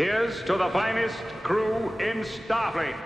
Here's to the finest crew in Starfleet.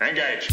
Engage.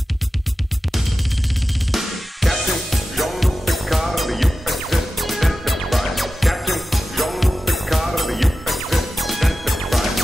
Captain Jean-Luc Picard of the USS Enterprise. Captain Jean-Luc Picard of the USS Enterprise.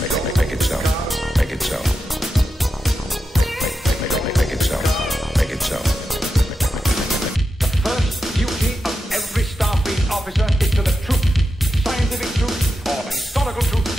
Make, make, make, make it so. Make it so. Make, make, make, make, make it so. Make it so. First duty of every Starfleet officer is to the truth. Scientific truth, or historical truth,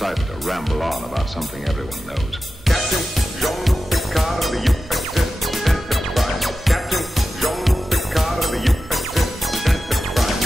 Not entitled to ramble on about something everyone knows. Captain Jean-Luc Picard of the USS Enterprise. Captain Jean-Luc Picard of the USS Enterprise.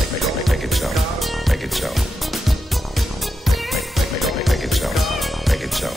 Make, make, make, make it so. Make it so. Make, make, make, make, make it so. Make it so.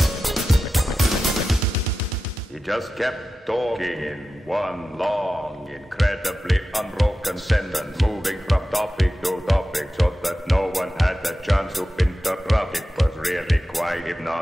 He just kept talking in one long, incredibly unbroken sentence, moving from topic to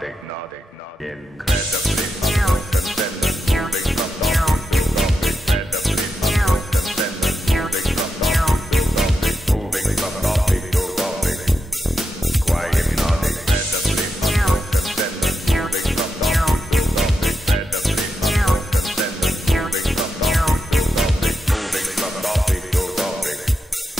hypnotic. hypnotic, hypnotic.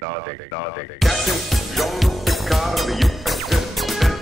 Hypnotic. Hypnotic. Captain Jean-Luc Picard of the USS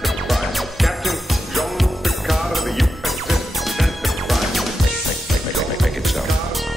Enterprise. Captain Jean-Luc Picard of the USS Enterprise. Make, make, make, make it so.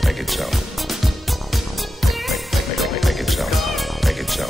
Make it so. Make, make, make, make, make it so. Make it so.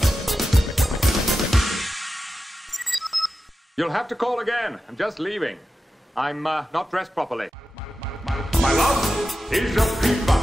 You'll have to call again. I'm just leaving. I'm uh, not dressed properly. My love is a fever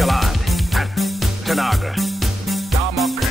and Jalad at Tanagra. Darmok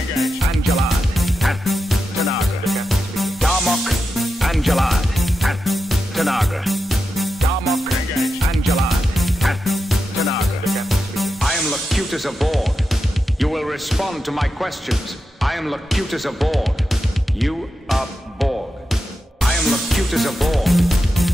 and Jalad at Tanagra. Darmok and Jalad at Tanagra. Darmok and Jalad at Tanagra. I am Locutus of Borg. You will respond to my questions. I am Locutus of Borg. You aboard. I am Locutus of Borg.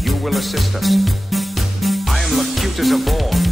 You will assist us. I am Locutus of Borg.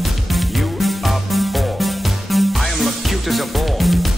Am Locutus of Borg. Lock